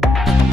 you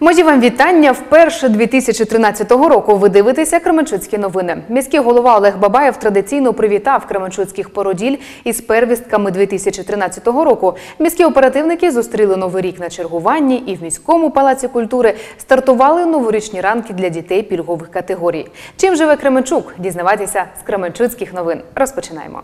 Мої вам вітання. Вперше 2013 року ви дивитеся Кременчуцькі новини. Міський голова Олег Бабаєв традиційно привітав Кременчуцьких породіль із первістками 2013 року. Міські оперативники зустріли новий рік на чергуванні і в міському палаці культури стартували новорічні ранки для дітей пільгових категорій. Чим живе Кременчук? Дізнавайтеся з Кременчуцьких новин. Розпочинаємо.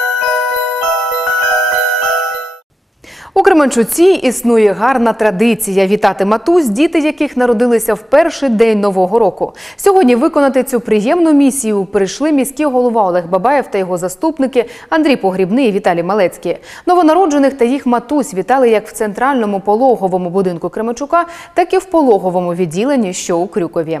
У Кременчуці існує гарна традиція вітати матусь, діти яких народилися в перший день нового року. Сьогодні виконати цю приємну місію прийшли міський голова Олег Бабаєв та його заступники Андрій Погрібний і Віталій Малецький. Новонароджених та їх матусь вітали як в центральному пологовому будинку Кременчука, так і в пологовому відділенні, що у Крюкові.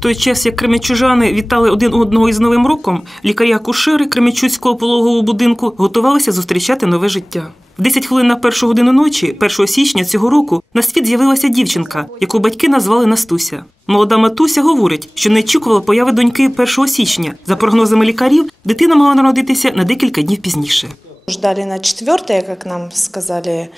Той час, як кремячужани вітали один одного із Новим роком, лікарі-акушери Кремячуцького пологового будинку готувалися зустрічати нове життя. В 10 хвилин на першу годину ночі, 1 січня цього року, на світ з'явилася дівчинка, яку батьки назвали Настуся. Молода матуся говорить, що не очікувала появи доньки 1 січня. За прогнозами лікарів, дитина мала народитися на декілька днів пізніше. Ждали на четвертое, как нам сказали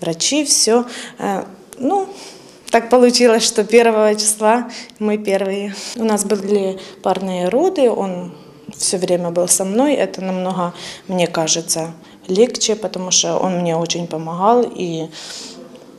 врачи, все. Ну, так получилось, что первого числа мы первые. У нас были парные роды, он все время был со мной. Это намного, мне кажется, легче, потому что он мне очень помогал и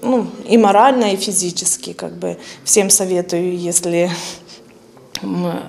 ну, и морально, и физически, как бы всем советую, если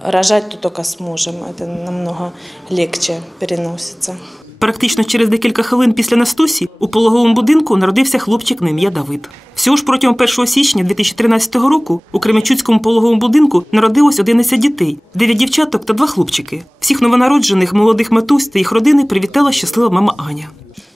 рожать, то только с мужем. Это намного легче переносится. Практично через декілька хвилин після Настусі у пологовому будинку народився хлопчик на ім'я Давид. Всього ж протягом 1 січня 2013 року у Кременчуцькому пологовому будинку народилось 11 дітей, 9 дівчаток та 2 хлопчики. Всіх новонароджених молодих матусь та їх родини привітала щаслива мама Аня.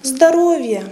Здоровья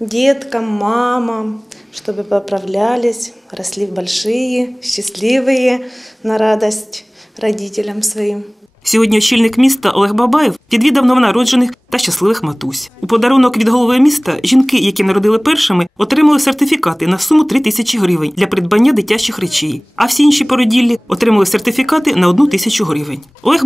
деткам, мамам, чтобы поправлялись, росли в большие, счастливые, на радость родителям своим. Сьогодні очільник міста Олег Бабаєв відвідав новонароджених та щасливих матусь. У подарунок від голови міста жінки, які народили першими, отримали сертифікати на суму 3 тисячі гривень для придбання дитячих речей. А всі інші породіллі отримали сертифікати на одну тисячу гривень. Олег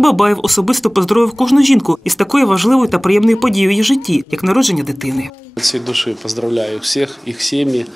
Бабаєв особисто поздоровив кожну жінку із такою важливою та приємною подією в її житті, як народження дитини. От всей души поздравляю всех, их семьи,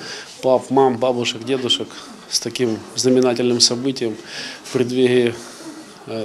пап, мам, бабушек, дедушек с таким знаменательным событием в преддверии, э,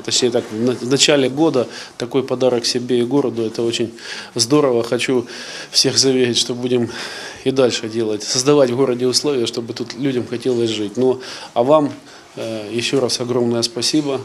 точнее так, в начале года такой подарок себе и городу. Это очень здорово. Хочу всех заверить, что будем и дальше делать, создавать в городе условия, чтобы тут людям хотелось жить. Ну, а вам э, еще раз огромное спасибо.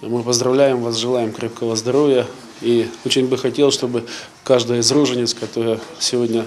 Мы поздравляем вас, желаем крепкого здоровья. И очень бы хотел, чтобы каждая из рожениц, которая сегодня,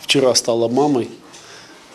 вчера стала мамой,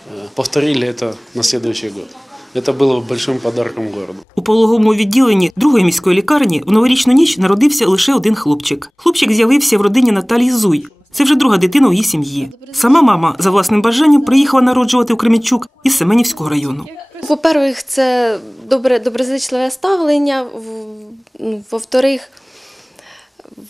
э, повторили это на следующий год. Это было бы большим подарком городу. У пологовому відділенні другої міської лікарні в новорічну ніч народився лише один хлопчик. Хлопчик з'явився в родині Наталії Зуй. Це вже друга дитина у її сім'ї. Сама мама за власним бажанням приїхала народжувати у Кремінчук із Семенівського району. По-перше, це добре, доброзичливе ставлення. В- ну, Во-вторых,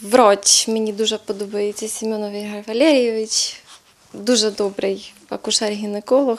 врач мені дуже подобається Семенов Ігор Валерійович. Дуже добрий акушер-гінеколог.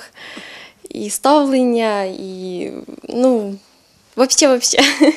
І ставлення, і ну, взагалі, взагалі.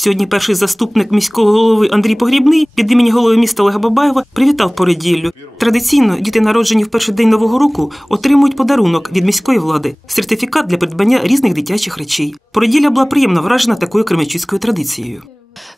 Сьогодні перший заступник міського голови Андрій Погрібний від імені голови міста Олега Бабаєва привітав породіллю. Традиційно діти, народжені в перший день нового року, отримують подарунок від міської влади сертифікат для придбання різних дитячих речей. Породілля була приємно вражена такою кремячуцькою традицією.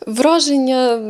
Враження,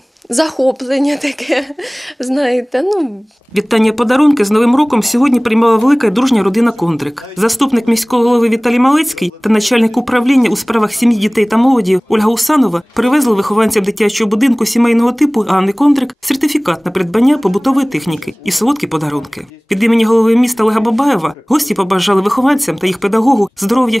захоплення таке, знаєте, ну, Вітання подарунки з Новим роком сьогодні приймала велика і дружня родина Кондрик. Заступник міського голови Віталій Малецький та начальник управління у справах сім'ї, дітей та молоді Ольга Усанова привезли вихованцям дитячого будинку сімейного типу Анни Кондрик сертифікат на придбання побутової техніки і солодкі подарунки. Від імені голови міста Олега Бабаєва гості побажали вихованцям та їх педагогу здоров'я,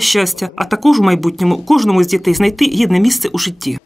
щастя, а також у майбутньому кожному з дітей знайти гідне місце у житті.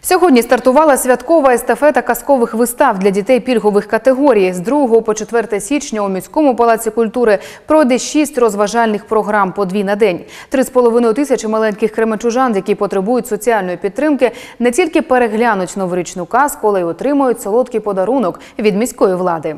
Сьогодні стартувала святкова естафета казкових вистав для дітей пільгових категорій. З 2 по 4 січня у міському палаці культури пройде шість розважальних програм по дві на день. Три з половиною тисячі маленьких кременчужан, які потребують соціальної підтримки, не тільки переглянуть новорічну казку, але й отримають солодкий подарунок від міської влади.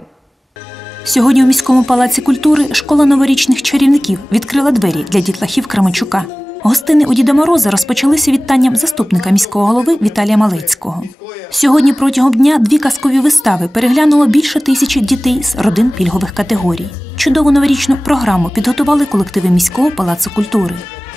Сьогодні у міському палаці культури школа новорічних чарівників відкрила двері для дітлахів Кременчука. Гостини у Діда Мороза розпочалися вітанням заступника міського голови Віталія Малецького. Сьогодні протягом дня дві казкові вистави переглянуло більше тисячі дітей з родин пільгових категорій. Чудову новорічну програму підготували колективи міського палацу культури.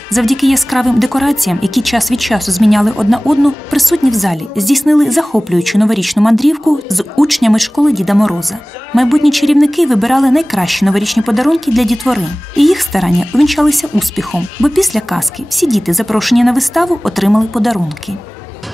Завдяки яскравим декораціям, які час від часу зміняли одна одну, присутні в залі здійснили захоплюючу новорічну мандрівку з учнями школи Діда Мороза. Майбутні чарівники вибирали найкращі новорічні подарунки для дітвори, і їх старання увінчалися успіхом, бо після казки всі діти, запрошені на виставу, отримали подарунки.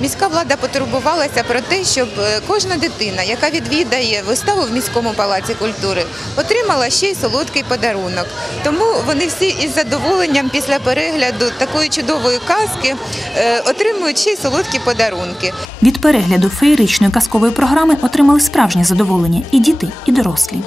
Міська влада потурбувалася про те, щоб е, кожна дитина, яка відвідає виставу в міському палаці культури, отримала ще й солодкий подарунок. Тому вони всі із задоволенням після перегляду такої чудової казки е, отримують ще й солодкі подарунки. Від перегляду феєричної казкової програми отримали справжнє задоволення і діти, і дорослі.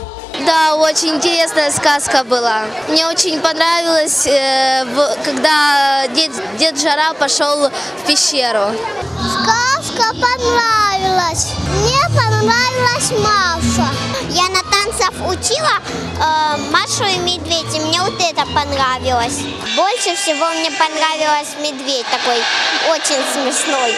Да, очень интересная сказка была. Мне очень понравилось, э, когда дед, дед Жара пошел в пещеру. Сказка понравилась. Мне понравилась Маша. Я на танцах учила э, Машу и медведь, и мне вот это понравилось. Больше всего мне понравилось медведь такой, очень смешной.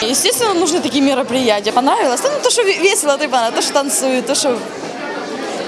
Естественно, нужны такие мероприятия. Понравилось? Ну, то, что ве- весело, ты то, что танцуют, то, что...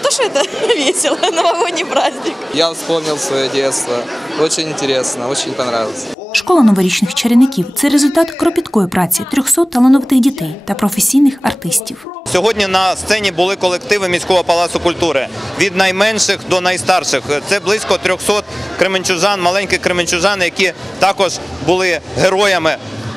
То, что это весело, новогодний праздник. Я вспомнил свое детство. Очень интересно, очень понравилось. Школа новорічних чарівників це результат кропіткої праці 300 талановитих дітей та професійних артистів. Сьогодні на сцені були колективи міського палацу культури від найменших до найстарших. Це близько 300 кременчужан, маленьких кременчужан, які також були героями.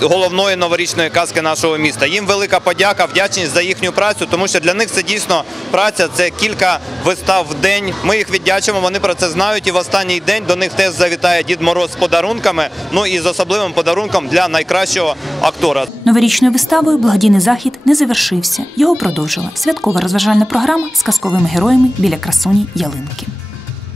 Головної новорічної казки нашого міста. Їм велика подяка, вдячність за їхню працю, тому що для них це дійсно праця, це кілька вистав в день. Ми їх віддячимо, вони про це знають. І в останній день до них теж завітає Дід Мороз з подарунками. Ну і з особливим подарунком для найкращого актора. Новорічною виставою благодійний захід не завершився. Його продовжила святкова розважальна програма з казковими героями біля красуні ялинки.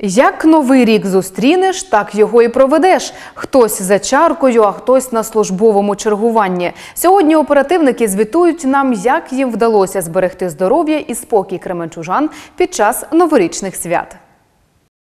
Як новий рік зустрінеш, так його і проведеш. Хтось за чаркою, а хтось на службовому чергуванні. Сьогодні оперативники звітують нам, як їм вдалося зберегти здоров'я і спокій кременчужан під час новорічних свят.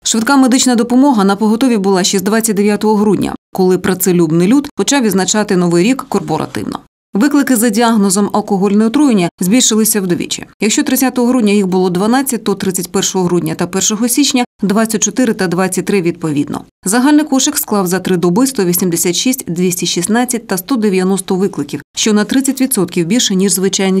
Швидка медична допомога на поготові була ще з 29 грудня, коли працелюбний люд почав відзначати новий рік корпоративно. Виклики за діагнозом алкогольне отруєння збільшилися вдвічі. Якщо 30 грудня їх було 12, то 31 грудня та 1 січня 24 та 23 відповідно. Загальний кошик склав за три доби 186, 216 та 190 викликів, що на 30% більше ніж звичайні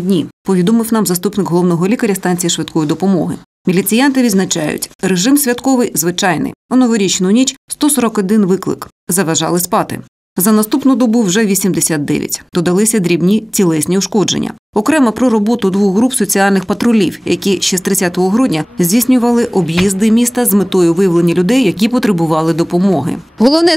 дні. Повідомив нам заступник головного лікаря станції швидкої допомоги. Міліціянти відзначають, режим святковий звичайний. У новорічну ніч 141 виклик. Заважали спати. За наступну добу вже 89. Додалися дрібні тілесні ушкодження. Окремо про роботу двох груп соціальних патрулів, які ще з 30 грудня здійснювали об'їзди міста з метою виявлення людей, які потребували допомоги. Головне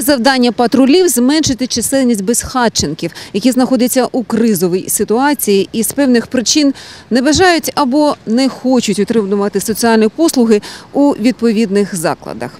завдання патрулів зменшити чисельність безхатченків, які знаходяться у кризовій ситуації і з певних причин не бажають або не хочуть отримувати соціальні послуги у відповідних закладах.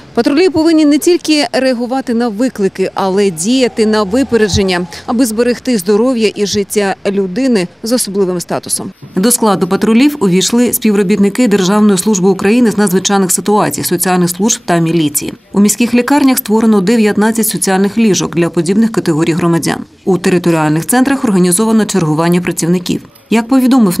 Патрулі повинні не тільки реагувати на виклики, але діяти на випередження, аби зберегти здоров'я і життя людини з особливим статусом. До складу патрулів увійшли співробітники Державної служби України з надзвичайних ситуацій, соціальних служб та міліції. У міських лікарнях створено 19 соціальних ліжок для подібних категорій громадян. У територіальних центрах організовано чергування працівників. Як повідомив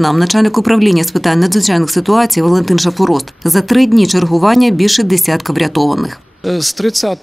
нам начальник управління з питань надзвичайних ситуацій Валентин Шапорост, за три дні чергування більше десятка врятованих. Е, З 30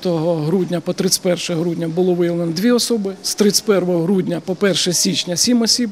грудня по 31 грудня було виявлено дві особи, з 31 грудня по 1 січня сім осіб,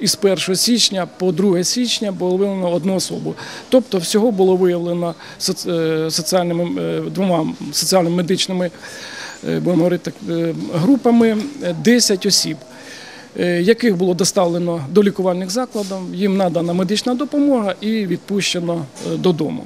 і з 1 січня по 2 січня було виявлено одну особу. Тобто всього було виявлено е, соціальними е, двома соціально медичними е, будемо групами е, 10 осіб. Е, Яких було доставлено до лікувальних закладів, їм надана медична допомога і відпущено е, додому.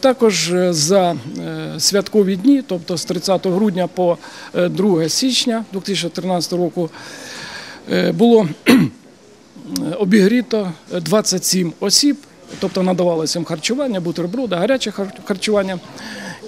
Також е, за святкові дні, тобто з 30 грудня по е, 2 січня 2013 року, було обігріто 27 осіб, тобто надавалося їм харчування, бутерброди, гаряче хар- харчування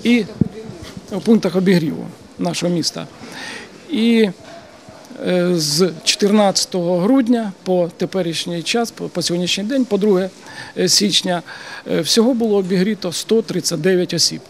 і в пунктах обігріву нашого міста. І з 14 грудня по теперішній час, по, сьогоднішній день, по 2 січня, е, всього було обігріто 139 осіб.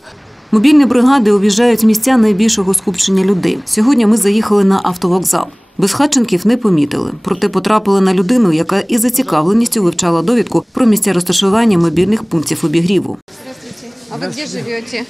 Мобільні бригади об'їжджають місця найбільшого скупчення людей. Сьогодні ми заїхали на автовокзал. Безхатченків не помітили, проте потрапили на людину, яка із зацікавленістю вивчала довідку про місця розташування мобільних пунктів обігріву. Здравствуйте. А вы где живете?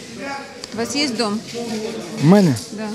У вас есть дом? У мене Да.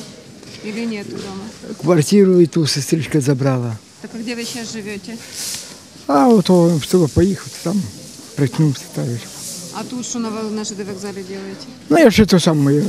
Или нет дома? квартиру і ту сестричка забрала. Так а где вы сейчас живете? А ото щоб поїхати там, прикнувся. Та, й- А тут что на, в- на ЖД вокзале делаете? ну я ще то саме е,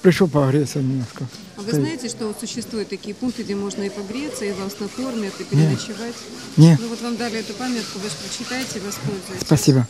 прийшов погрітися немножко. А вы знаете, что вот существуют такие пункты, где можно и погреться, и вас накормят, и переночевать? Не. Ну вот вам дали эту памятку, вы же прочитайте, воспользуйтесь. Спасибо.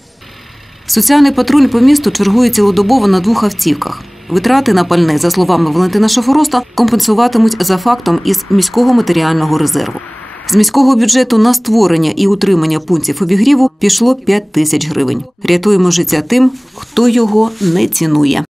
Соціальний патруль по місту чергує цілодобово на двох автівках. Витрати на пальне, за словами Валентина Шафороста, компенсуватимуть за фактом із міського матеріального резерву. З міського бюджету на створення і утримання пунктів обігріву пішло 5 тисяч гривень. Рятуємо життя тим, хто його не цінує.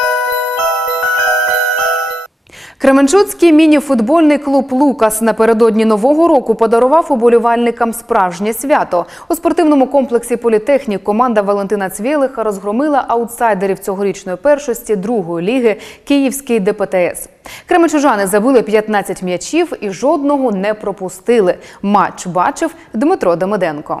Кременчуцький міні-футбольний клуб Лукас напередодні нового року подарував уболівальникам справжнє свято. У спортивному комплексі Політехнік команда Валентина Цвєлиха розгромила аутсайдерів цьогорічної першості другої ліги Київський ДПТС. Кременчужани забили 15 м'ячів і жодного не пропустили. Матч бачив Дмитро Демиденко.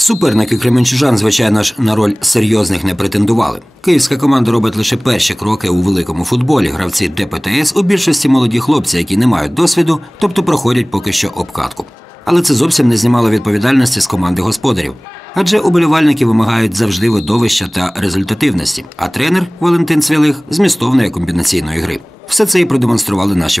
Суперники кременчужан, звичайно ж, на роль серйозних не претендували. Київська команда робить лише перші кроки у великому футболі. Гравці ДПТС у більшості молоді хлопці, які не мають досвіду, тобто проходять поки що обкатку. Але це зовсім не знімало відповідальності з команди господарів. Адже уболівальники вимагають завжди видовища та результативності, а тренер Валентин Цвілих змістовної комбінаційної гри. Все це і продемонстрували наші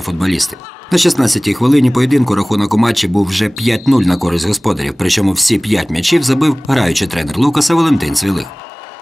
футболісти. На 16-й хвилині поєдинку рахунок у матчі був вже 5-0 на користь господарів, причому всі 5 м'ячів забив граючий тренер Лукаса Валентин Цвілих.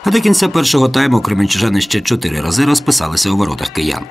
А до кінця першого тайму кременчужани ще чотири рази розписалися у воротах киян.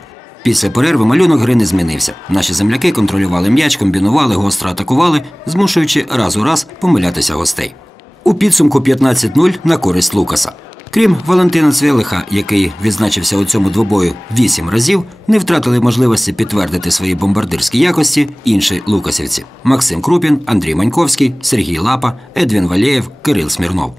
Після перерви малюнок гри не змінився. Наші земляки контролювали м'яч, комбінували, гостро атакували, змушуючи раз у раз помилятися гостей. У підсумку 15-0 на користь Лукаса. Крім Валентина Цвілиха, який відзначився у цьому двобою вісім разів, не втратили можливості підтвердити свої бомбардирські якості інші лукасівці: Максим Крупін, Андрій Маньковський, Сергій Лапа, Едвін Валєєв, Кирил Смірнов.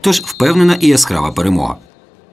Тож впевнена і яскрава перемога.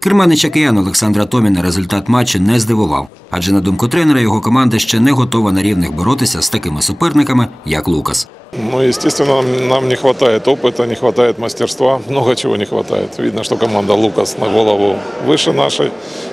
Керманича киян Олександра Томіна результат матчу не здивував, адже на думку тренера його команда ще не готова на рівних боротися з такими суперниками, як Лукас. Ну, естественно, нам, нам не хватает опыта, не хватает мастерства, много чего не хватает. Видно, что команда Лукас на голову выше нашей.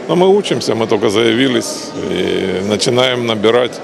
Но мы учимся, мы только заявились и начинаем набирать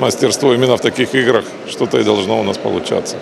мастерство именно в таких играх. Что-то и должно у нас получаться.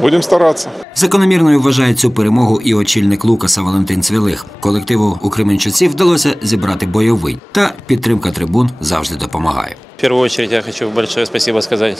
Будем стараться. Закономірною вважає цю перемогу і очільник Лукаса Валентин Цвілих. Колективу у Кременчуці вдалося зібрати бойовий, та підтримка трибун завжди допомагає. В первую очередь я хочу большое спасибо сказать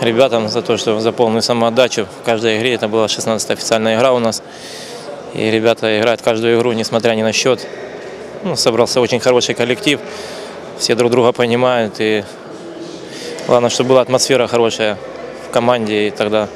ребятам за то, что за полную самоотдачу в каждой игре. Это была 16-я официальная игра у нас. И ребята играют каждую игру, несмотря ни на счет. Ну, собрался очень хороший коллектив. Все друг друга понимают. И главное, чтобы была атмосфера хорошая в команде, и тогда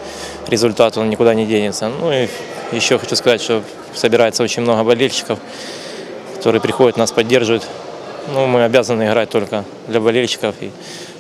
результат он никуда не денется. Ну и еще хочу сказать, что собирается очень много болельщиков, которые приходят, нас поддерживают. Ну, мы обязаны играть только для болельщиков. И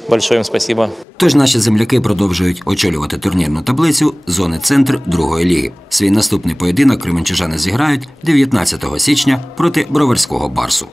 большое им спасибо. Тож наші земляки продовжують очолювати турнірну таблицю зони центр другої ліги. Свій наступний поєдинок кременчужани зіграють 19 січня проти броварського барсу.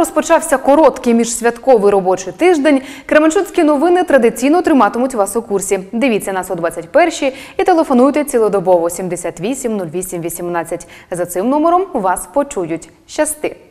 Розпочався короткий міжсвятковий робочий тиждень. Кременчуцькі новини традиційно триматимуть вас у курсі. Дивіться нас о 21-й і телефонуйте цілодобово 78 08 18. За цим номером вас почують. Щасти!